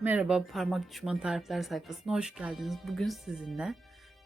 Merhaba Parmak Düşman Tarifler sayfasına hoş geldiniz. Bugün sizinle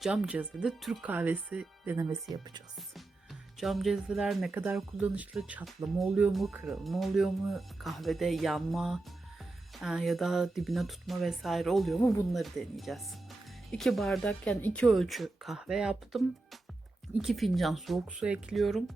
cam cezvede Türk kahvesi denemesi yapacağız. Cam cezveler ne kadar kullanışlı, çatlama oluyor mu, kırılma oluyor mu, kahvede yanma e, ya da dibine tutma vesaire oluyor mu bunları deneyeceğiz. 2 bardak yani 2 ölçü kahve yaptım. 2 fincan soğuk su ekliyorum.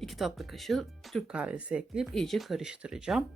2 tatlı kaşığı Türk kahvesi ekleyip iyice karıştıracağım.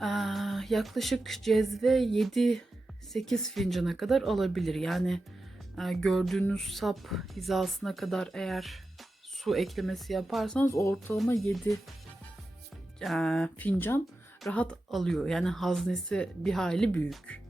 Ee, yaklaşık cezve 7-8 fincana kadar alabilir. Yani e, gördüğünüz sap hizasına kadar eğer su eklemesi yaparsanız ortalama 7 e, fincan rahat alıyor. Yani haznesi bir hayli büyük.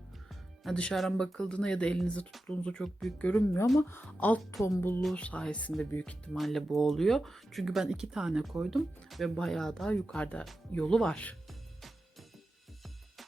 Yani dışarıdan bakıldığında ya da elinize tuttuğunuzda çok büyük görünmüyor ama alt tombulluğu sayesinde büyük ihtimalle bu oluyor. Çünkü ben iki tane koydum ve bayağı daha yukarıda yolu var.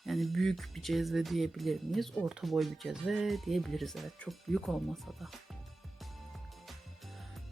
Yani büyük bir cezve diyebilir miyiz? Orta boy bir cezve diyebiliriz evet. Çok büyük olmasa da.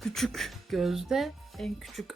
Küçük gözde en küçük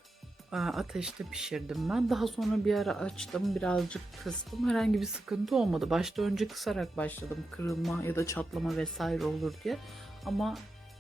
e, ateşte pişirdim ben. Daha sonra bir ara açtım birazcık kıstım. Herhangi bir sıkıntı olmadı. Başta önce kısarak başladım. Kırılma ya da çatlama vesaire olur diye. Ama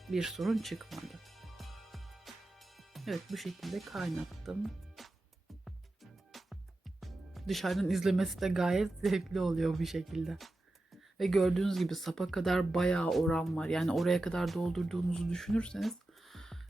bir sorun çıkmadı. Evet bu şekilde kaynattım. Dışarıdan izlemesi de gayet zevkli oluyor bu şekilde. Ve gördüğünüz gibi sapa kadar bayağı oran var. Yani oraya kadar doldurduğunuzu düşünürseniz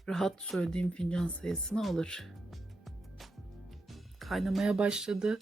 rahat söylediğim fincan sayısını alır. Kaynamaya başladı.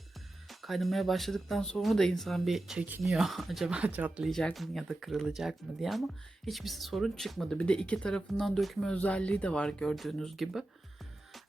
Kaynamaya başladıktan sonra da insan bir çekiniyor. Acaba çatlayacak mı ya da kırılacak mı diye ama hiçbir sorun çıkmadı. Bir de iki tarafından dökme özelliği de var gördüğünüz gibi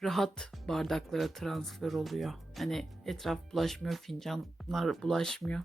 rahat bardaklara transfer oluyor. Hani etraf bulaşmıyor, fincanlar bulaşmıyor.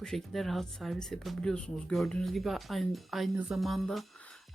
Bu şekilde rahat servis yapabiliyorsunuz. Gördüğünüz gibi aynı, aynı zamanda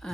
e,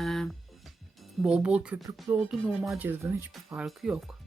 bol bol köpüklü oldu. Normal cezvenin hiçbir farkı yok.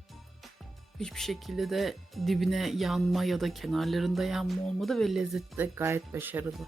Hiçbir şekilde de dibine yanma ya da kenarlarında yanma olmadı ve lezzeti de gayet başarılı.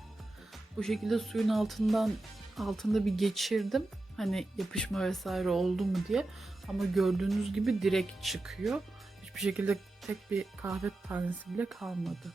Bu şekilde suyun altından altında bir geçirdim. Hani yapışma vesaire oldu mu diye. Ama gördüğünüz gibi direkt çıkıyor. Hiçbir şekilde tek bir kahve tanesi bile kalmadı.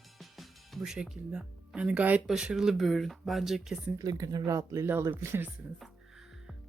Bu şekilde. Yani gayet başarılı bir ürün. Bence kesinlikle gönül rahatlığıyla alabilirsiniz.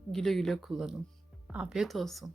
Güle güle kullanın. Afiyet olsun.